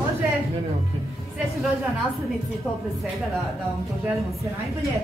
Može, Ne, ne, okej. srećan rođendan naslednici, to pre svega da, da vam poželimo sve najbolje,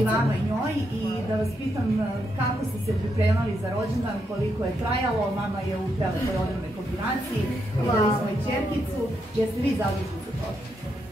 i vama i njoj i da vas pitam eh, kako ste se pripremali za rođendan, koliko je trajalo, mama je u telefonodnoj kombinaciji, vidjeli smo i čerkicu, jeste vi zadužni za to?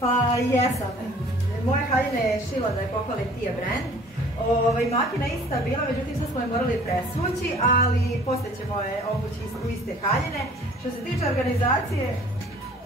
Pa jesam. Moja haljina je šila da je pohvalim Tija brand. Ovaj, makina ista bila, međutim sve smo je morali presvući, ali poslije ćemo je obući u iste haljine. Što se tiče organizacije,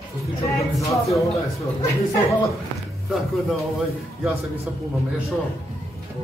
Što se tiče organizacije, ona je sve organizovala. Tako da, ovaj, ja se nisam puno mešao.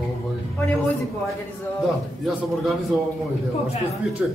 Ovaj, on je muziku organizovao. Da, ja sam organizovao moj deo. A što se tiče, e,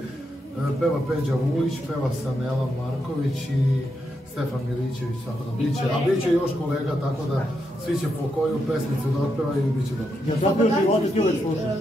peva Peđa Vujić, peva Sanela Marković i Stefan Milićević, tako da biće, a bit će još kolega, tako da svi će po koju pesmicu da otpevaju i bit će dobro. Jel tako i u životu ti uvek slušaš?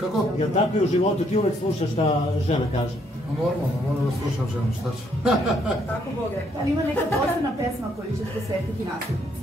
Kako? Jel tako i u životu ti uvek slušaš šta žena kaže? Pa Normalno, moram da slušam ženu, šta ću. Tako Bog rekao. Ali ima neka posebna pesma koju ćeš posvetiti naslednici?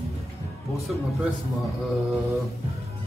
Posebna pesma, e,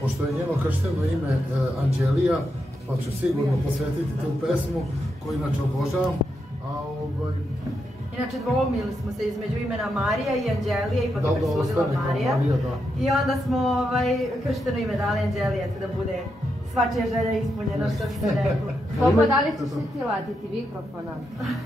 pošto je njeno kršteno ime e, Anđelija, pa ću sigurno posvetiti tu pesmu koju inače obožavam. A ovaj, Inače dvoumili smo se između imena Marija i Anđelija, ipak Da je Marija. Marija, da. I onda smo ovaj, kršteno ime dali Anđelija, da bude svačija želja ispunjena, što bi se reklo. Bobo, da li ćeš ti latiti mikrofona?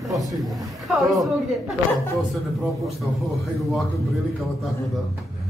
Pa sigurno. Kao i To- svugdje. Da, to se ne propušta ovaj, u ovakvim prilikama, tako da...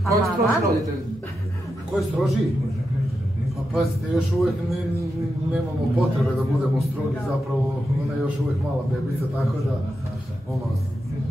A Ko je stroži roditelj? Ko je strožiji? Pa pazite, još uvijek ne, nemamo potrebe da budemo strogi, zapravo ona je još uvijek mala bebica, tako da ona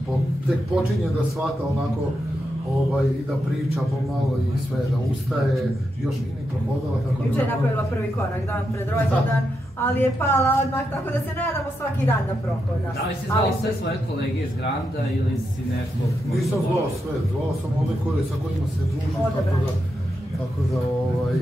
po, tek počinje da shvata onako ovaj, i da priča pomalo i sve, da ustaje, još nije ni prohodala, tako da... Juče je napravila prvi korak dan pred rođendan, ali je pala odmah, tako da se nadamo svaki dan da prohoda. Da li si zvao sve svoje kolege iz Granda ili si nešto... Nisam zvao sve, zvao sam one koje, sa kojima se družim, tako da, tako da ovaj,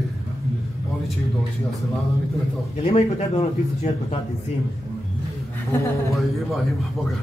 oni će i doći, ja se nadam i to je to. Jel ima i kod tebe ono ti si čerko, tatin, sin? Ovaj, ima, ima, boga.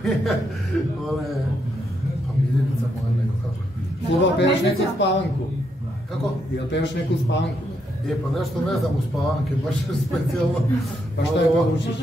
One, pa miljenica moja neko kako. Sluva, pevaš neku spavanku? Kako? Jel pevaš neku spavanku? Je, pa nešto ne znam u spavanke, baš specijalno. Pa šta je Ovo, povučiš?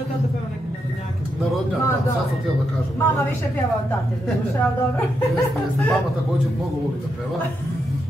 Narodnjak, da, da. sad sam htio da kažem. Mama više pjeva od tate, duše, ali dobro. Jeste, jeste, mama također mnogo voli da peva.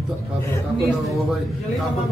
Da, da, tako da, ovaj, tako,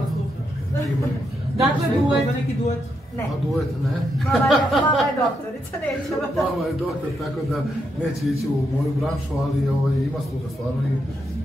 ima. Dakle, duet. Neki duet. Ne, A duet ne. mama je, mama je doktorica, nećemo. Mama je doktor, tako da neće ići u moju branšu, ali ovaj, ima sluga stvarno i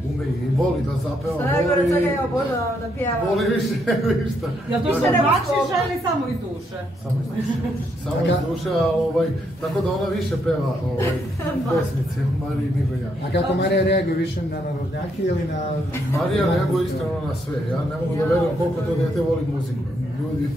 ume i voli da zapeva. Voli- svega je obožavam da pjeva. Voli više nego išta. Jel to nego braći slovo. želi samo iz duše? Samo iz duše. Samo iz duše, a ovaj, tako da ona više peva ovaj, pesmice Mariji nego ja. A kako Marija reaguje više na narodnjake ili na... Marija reaguje iskreno na sve. Ja ne mogu da verujem koliko to dete voli muziku. Ljudi,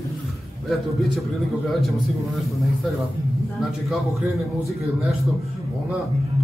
eto, bit će prilike, objavit ćemo sigurno nešto na Instagram. Znači, kako krene muzika ili nešto, ona,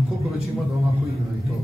koliko već ima da onako igra i to.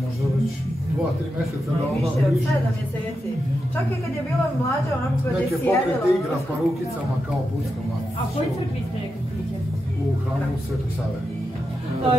Možda već dva, tri mjeseca da ona Više od sedam mjeseci. Čak i kad je bila mlađa, onako kad je Neke sjedila. pokrete igra pa rukicama kao puckama. A koji crkvi ste priče? U hramu Svetog Save.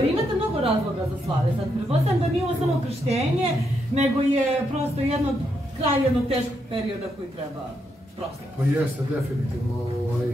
E, Imate mnogo razloga za slave. Sad, pretpostavljam da nije ovo samo krštenje, nego je prosto jedno, kraj jednog teškog perioda koji treba prosto. Pa jeste, definitivno. Ovaj,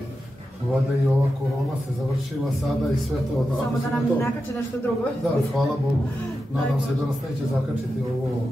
valjda i ova korona se završila sada i sve to. Samo ako da nam to- nakače nešto drugo. Da, hvala Bogu. Nadam se da nas neće zakačiti ovo...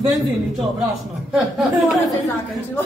Benzin i to, brašno. Mora se zakačilo.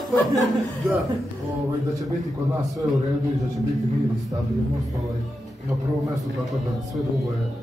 Da, ovaj, da će biti kod nas sve u redu i da će biti mir i stabilnost ovaj, na prvom mjestu, tako da sve drugo je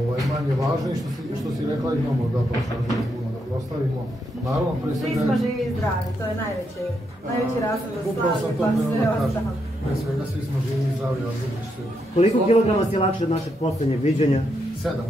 ovaj, manje važno i što si, što si rekla imamo da to kažemo da proslavimo. Naravno, pre Svi svega... smo živi i zdravi, to je najveći, najveći razlog za Upravo sam slavu, to pa sve da ostalo. Pre svega svi smo živi i zdravi, drugi svi. Koliko kilograma si lakše od našeg posljednjeg viđenja? Sedam.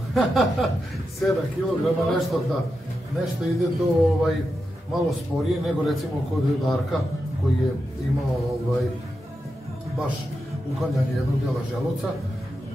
Sedam kilograma, nešto da, nešto ide to ovaj, malo sporije nego recimo kod Darka koji je imao ovaj, baš uklanjanje jednog dijela želuca.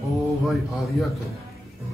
Ovaj, ali eto,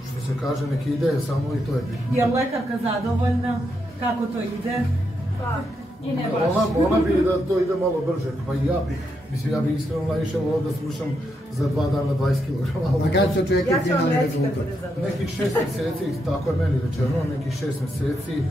što se kaže, neki ide samo i to je bitno. Je li lekarka zadovoljna? Kako to ide? Pa, I ne Ona, ona bi da to ide malo brže, pa i ja bi. Mislim, ja bi iskreno najviše volio da slušam za dva dana 20 kg. A kad se očekuje ja finalni rezultat? Nekih šest mjeseci, tako je meni rečeno, nekih šest mjeseci, e,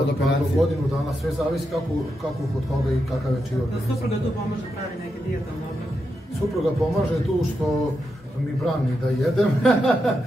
Od pa operacije. godinu dana, sve zavisi kako, kako kod koga i kakav je čiji Da supruga tu pomaže pravi neke dijetalne obrade. Supruga pomaže tu što mi brani da jedem.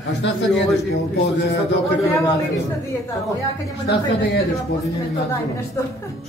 A šta sad jedeš pod, sad voli ništa dijeta, ja kad njemu Šta napravim sada nešto jedeš da pod njenim.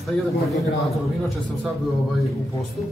Šta jedem pod njenim nadzorom? Inače sam sad ovaj, u postu.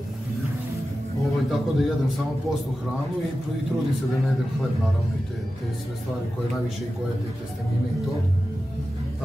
Ovaj, tako da jedem samo postnu hranu i, i trudim se da ne jedem hleb naravno i te, te sve stvari koje najviše i koje te testenine.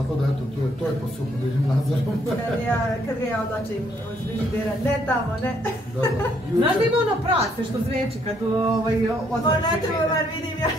Tako da eto, to je, to je pod suhom nadzorom. Kad ja, kad ga ja odlačim od frižidera, ne tamo, ne. da, da. Znaš da ima ono prase što zveči kad ovaj, Ma otvoriš ne treba, bar vidim ja.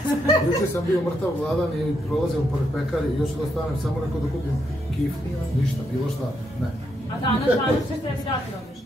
juče sam bio mrtav gladan i prolazio pored pekari i još da stanem samo rekao da kupim kiflu, ništa, bilo šta, ne. A danas, danas ćeš sebi dati robiš.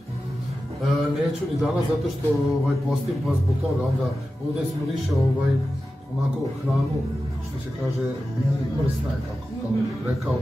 E, neću ni danas zato što ovaj, postim pa zbog toga onda ovdje smo više ovaj, onako hranu što se kaže mrsna je kako, kako bih rekao.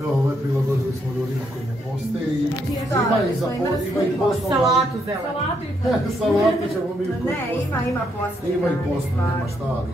Evo ovaj prilagodili smo ljudima koji ne poste i ima i za po, ima i posno. Salatu zelenu. Salatu i Salatu ćemo mi Ne, ima, ima posle. Ima i posno, nema šta, ali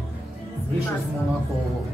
više smo onako ovo,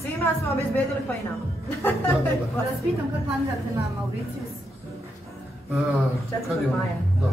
Svima smo obezbedili pa i nama. da, da, da. Da vas pitam kad planirate na Mauricius? E, ono? maja. Da,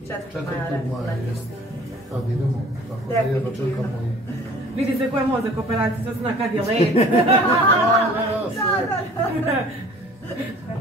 4. maja, 4. rekao maja sam. jeste. Tad idemo, tako da jedno čekamo i... Vidi se ko je mozak operacije, sad zna kad je let.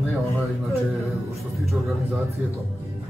Ne, ona inače, što se tiče organizacije, to.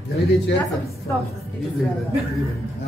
Jel ide Ja sam stop što se tiče.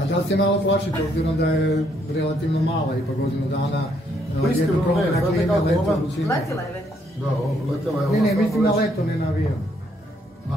A da li se malo plašite, obzirom da je relativno mala, ipak godinu dana, Pa iskreno ne, znate kako ona-. Letila je već. Da, on letela je Ne, ona ne, mislim na leto, ne na avion.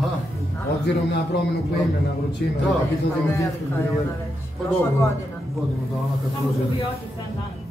Aha, Obzirom na promjenu klime, na vrućinu, Da. Pa izlazimo iz zimskog velika je ona perioda. već. pa Prošla dobro, godina. godinu dana kad prođe. probiotik 7 dana.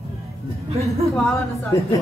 Hvala na savjetu.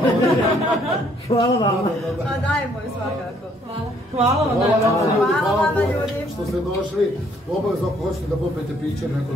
Hvala vam. A dajemo ju svakako. Hvala. Hvala vam. Hvala da. vama ljudi, Hvala hvala vama, puno ljudi. što ste došli. Obavezno ako hoćete da popijete piće neko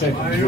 Čekaj.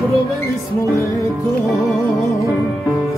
Proveli smo leto,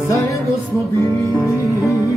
zajedno smo bili,